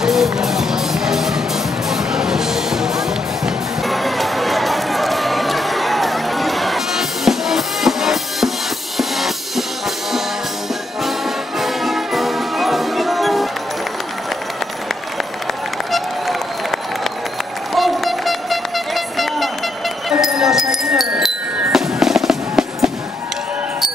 Gracias.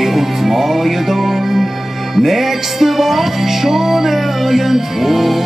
Uns morgen nächste Woche schon irgendwo.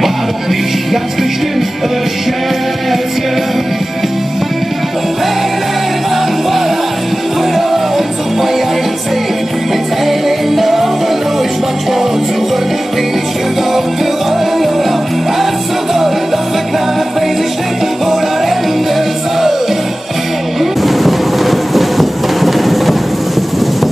War doch nicht ganz bestimmt ein Schätzchen,